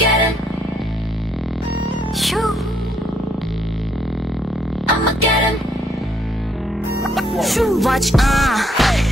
get him. Shoo. I'ma get him. Shoo. Watch, uh.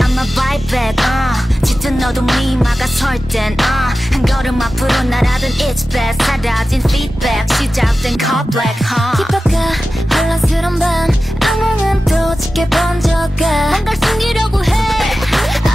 I'ma bite back, uh. 짙은 어둠이 막아설 땐, uh. 한 걸음 앞으로 날아든 it's bad. 사라진 feedback. 시작된 call black, huh. 뒷바가 혼란스러운 밤 악몽은 또 짙게 번져가 뭔걸 숨기려고 해.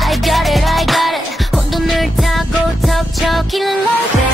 I got it, I got it. 혼돈을 타고 덮쳐 killing like that.